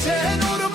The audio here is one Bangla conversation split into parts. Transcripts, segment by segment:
এসেছে নূর মোহাম্মদ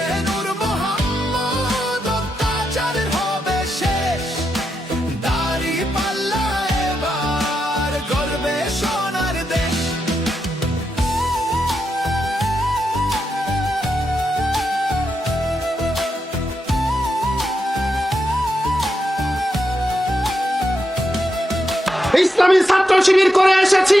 ইসলামী ছাত্র শিবির করে এসেছি।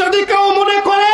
যদি কেউ মনে করে,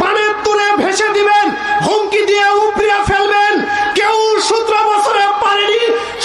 বানের তুলে ভেসে দিবেন, হুমকি দিয়ে উপড়িয়ে ফেলবেন, কেউ সতেরো বছরে পারেনি,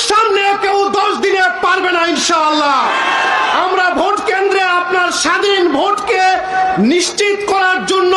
সামনে কেউ দশ দিনে পারবে না, ইনশাআল্লাহ। আমরা ভোট কেন্দ্রে আপনার স্বাধীন ভোটকে নিশ্চিত করার জন্য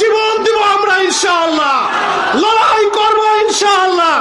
জীবন দিব আমরা, ইনশাআল্লাহ লড়াই করব ইনশাআল্লাহ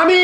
আমি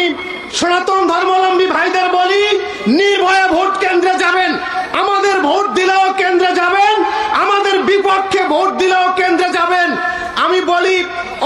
সনাতন ধর্মাবলম্বী ভাইদের বলি নির্ভয়ে ভোট কেন্দ্রে যাবেন আমাদের ভোট দিলেও কেন্দ্রে যাবেন আমাদের বিপক্ষে ভোট দিলেও কেন্দ্রে যাবেন আমি বলি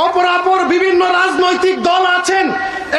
অপরাপর বিভিন্ন রাজনৈতিক দল আছেন।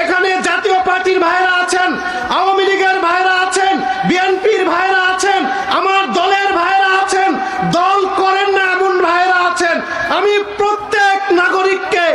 এখানে জাতীয় পার্টির ভাইরা আছেন, আওয়ামী লীগের ভাইরা আছেন, বিএনপির ভাইরা আছেন, আমার দলের ভাইরা আছেন, দল করেন না এমন ভাইরা আছেন। আমি প্রত্যেক নাগরিককে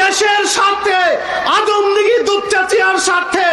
দেশের স্বার্থে আদমদিগি দুপচাচিয়ার স্বার্থে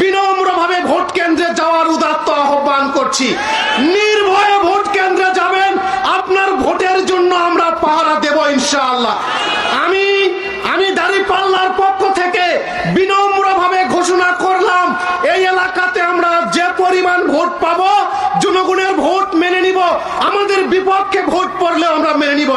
বিনম্রভাবে ভোট কেন্দ্রে যাওয়ার উদাত্ত আহ্বান করছি। নির্ভয়ে ভোট কেন্দ্রে যাবেন, আপনার ভোটের জন্য আমরা পাহারা দেব ইনশাআল্লাহ। আমি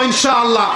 ইনশাআল্লাহ।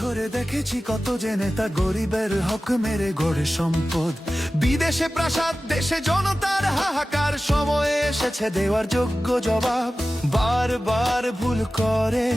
ধরে দেখেছি কত যে নেতা গরিবের হক মেরে গড়ে সম্পদ। বিদেশে প্রাসাদ, দেশে জনতার হাহাকার, সময়ে এসেছে দেওয়ার যোগ্য জবাব। বারবার ভুল করে,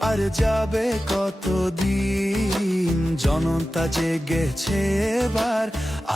আর যাবে কত দিন জনতা জেগেছে এবার,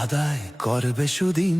আদায় করবে সুদিন।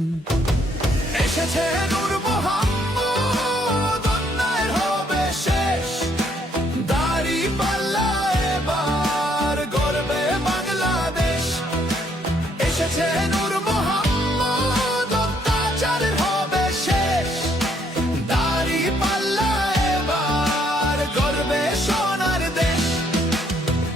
এসেছে নূর মোহাম্মদ।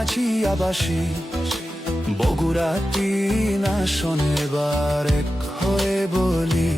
চাচি আবাসী বগুড়া তিন আসন এবার এক হয়ে বলি।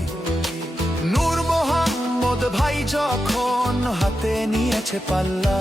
নূর মোহাম্মদ ভাই যখন হাতে নিয়েছে পাল্লা,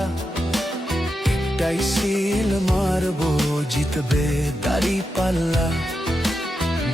একটাই সিল মারবো, জিতবে দাড়ি পাল্লা।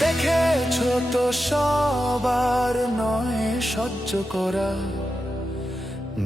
দেখেছ তো সবার নয় সহ্য করা।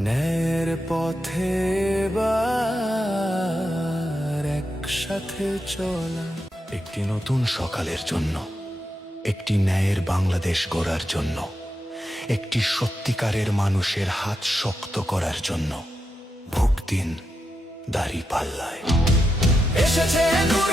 ন্যায়ের পথে এবার একসাথে চলা। একটি নতুন সকালের জন্য একটি ন্যায়ের বাংলাদেশ গড়ার জন্য একটি সত্যিকারের মানুষের হাত শক্ত করার জন্য ভুক্তিন দাড়ি পাল্লায় এসেছে নূর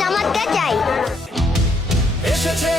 জামাতকে চাই। এসেছে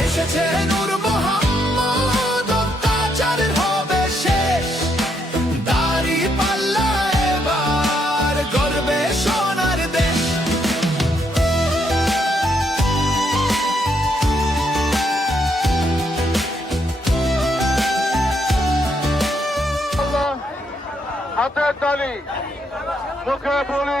মুখে বলি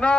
না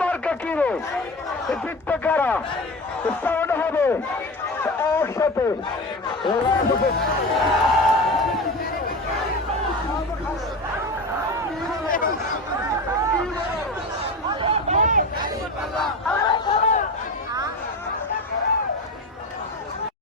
মার্কা কি চিত্ত কারা? সাউন্ড হবে। একসাথে।